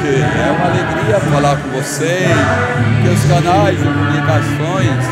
porque é uma alegria falar com vocês, que os canais de comunicações,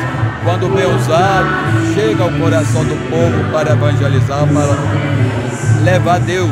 quando bem usados, chegam ao coração do povo para evangelizar, para levar Deus,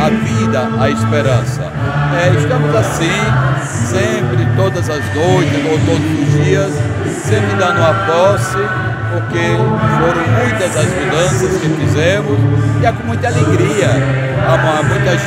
a vida, a esperança. É, estamos assim, sempre, todas as noites ou todos os dias, sempre dando a posse, porque foram muitas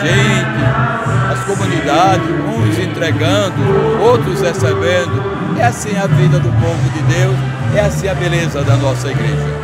gente, as comunidades, uns entregando, outros recebendo. É assim a vida do povo de Deus, é assim a beleza da nossa igreja.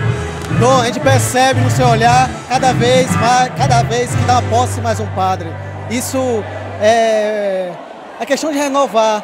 Dom, a gente percebe no seu olhar cada vez mais, cada vez que dá posse mais um padre. Isso é a questão de renovar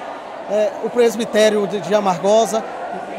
é, o presbitério de, de Amargosa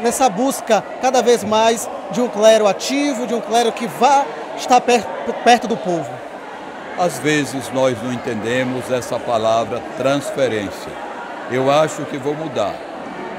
nessa busca cada vez mais de um clero ativo, de um clero que vá estar perto, perto do povo. Às vezes nós não entendemos essa palavra transferência. Eu acho que vou mudar.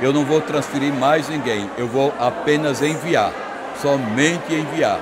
Eu não vou transferir mais ninguém, eu vou apenas enviar somente enviar.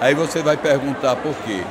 Aí você vai perguntar por quê?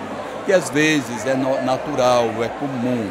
Que às vezes é natural, é comum.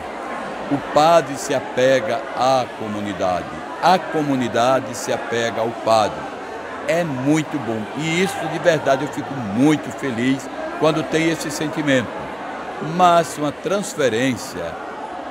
O padre se apega à comunidade, a comunidade se apega ao padre. É muito bom e isso de verdade eu fico muito feliz quando tem esse sentimento. Mas uma transferência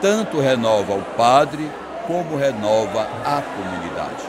tanto renova o padre como renova a comunidade.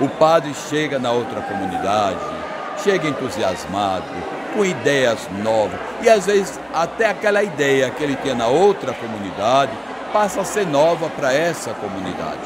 O padre chega na outra comunidade, chega entusiasmado, com ideias novas. E às vezes até aquela ideia que ele tinha na outra comunidade passa a ser nova para essa comunidade.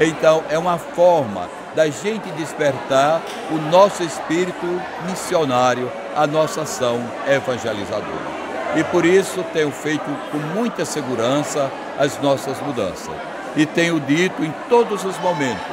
Então é uma forma da gente despertar o nosso espírito missionário, a nossa ação evangelizadora. E por isso tenho feito com muita segurança as nossas mudanças. E tenho dito em todos os momentos,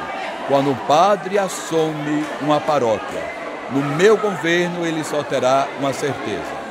quando um padre assume uma paróquia, no meu governo ele só terá uma certeza.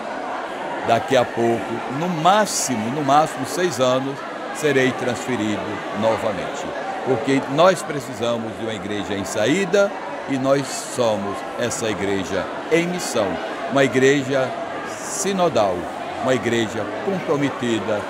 Daqui a pouco, no máximo, no máximo seis anos, serei transferido novamente. Porque nós precisamos de uma igreja em saída e nós somos essa igreja em missão. Uma igreja sinodal, uma igreja comprometida,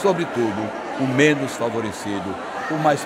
sobretudo, o menos favorecido, o mais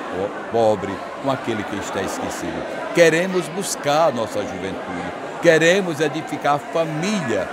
pobre, com aquele que está esquecido. Queremos buscar a nossa juventude Queremos edificar a família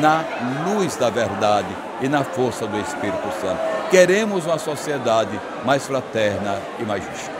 na luz da verdade e na força do Espírito Santo. Queremos uma sociedade mais fraterna e mais justa.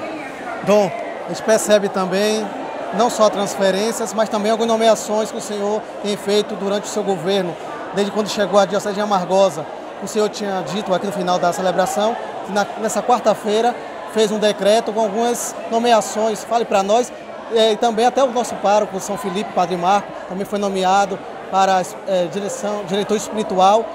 Dom, a gente percebe também não só transferências, mas também algumas nomeações que o senhor tem feito durante o seu governo, desde quando chegou à Diocese de Amargosa. O senhor tinha dito aqui no final da celebração que na, nessa quarta-feira fez um decreto com algumas nomeações. Fale para nós é, e também até o nosso pároco, São Felipe, Padre Marco, também foi nomeado para a é, direção, diretor espiritual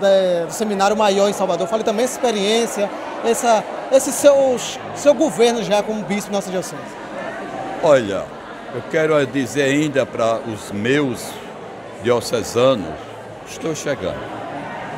de, do Seminário Maior em Salvador. Fale também essa experiência, essa, esse seu, seu governo já como bispo nossa diocese. Olha, eu quero dizer ainda para os meus diocesanos, estou chegando.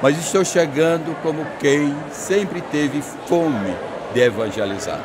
Mas estou chegando como quem sempre teve fome de evangelizar.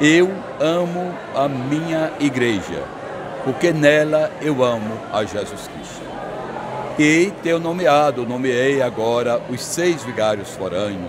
Eu amo a minha igreja, porque nela eu amo a Jesus Cristo. E tenho nomeado, nomeei agora os seis vigários forâneo,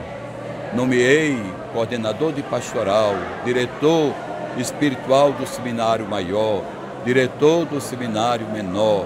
nomeei coordenador de pastoral, diretor espiritual do seminário maior, diretor do seminário menor.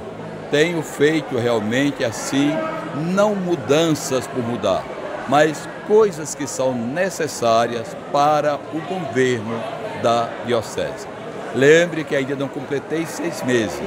Tenho feito realmente assim, não mudanças por mudar, mas coisas que são necessárias para o governo da Diocese. Lembre que ainda não completei seis meses,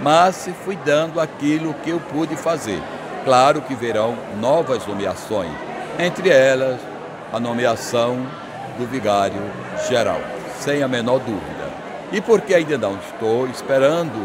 mas fui dando aquilo que eu pude fazer. Claro que verão novas nomeações, entre elas a nomeação do vigário geral, sem a menor dúvida. E porque ainda não estou esperando,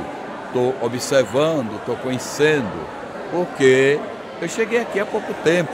estou observando, estou conhecendo, porque eu cheguei aqui há pouco tempo,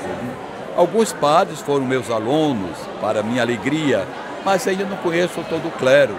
Alguns padres foram meus alunos, para minha alegria, mas ainda não conheço todo o clero.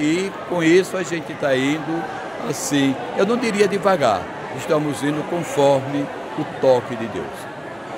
E com isso a gente está indo assim, eu não diria devagar, estamos indo conforme o toque de Deus.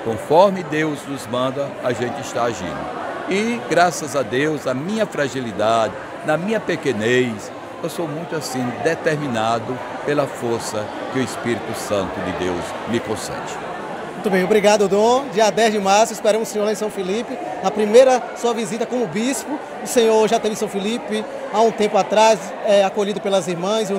Conforme Deus nos manda, a gente está agindo. E graças a Deus, a minha fragilidade, na minha pequenez, eu sou muito assim determinado pela força que o Espírito Santo de Deus me concede. Muito bem, obrigado, Dom. Dia 10 de março, esperamos o senhor lá em São Felipe. Na primeira sua visita como bispo, o senhor já teve em São Felipe há um tempo atrás, é, acolhido pelas irmãs e o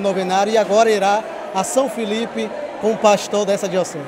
novenário, e agora irá a São Felipe como pastor dessa diocese.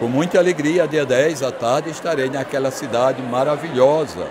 Com muita alegria, dia 10 à tarde, estarei naquela cidade maravilhosa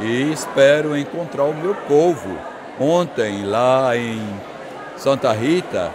e espero encontrar o meu povo. Ontem, lá em Santa Rita,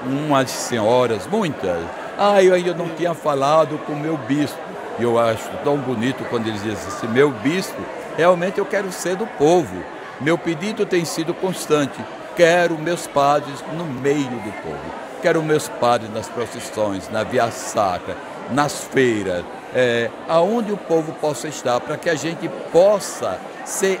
umas senhoras, muitas, ah, eu ainda não tinha falado com o meu bispo. E eu acho tão bonito quando eles dizem assim, meu bispo, realmente eu quero ser do povo. Meu pedido tem sido constante. Quero meus padres no meio do povo. Quero meus padres nas procissões, na via sacra, nas feiras, é, aonde o povo possa estar, para que a gente possa ser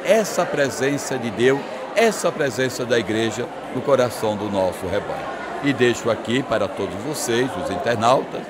essa presença de Deus, essa presença da igreja no coração do nosso rebanho. E deixo aqui para todos vocês, os internautas,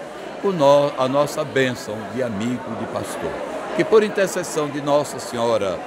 a nossa bênção de amigo de pastor. Que por intercessão de Nossa Senhora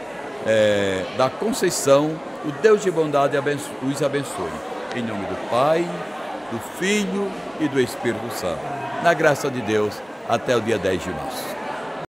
é, da Conceição, o Deus de bondade os abençoe. Em nome do Pai, do Filho e do Espírito Santo. Na graça de Deus, até o dia 10 de março.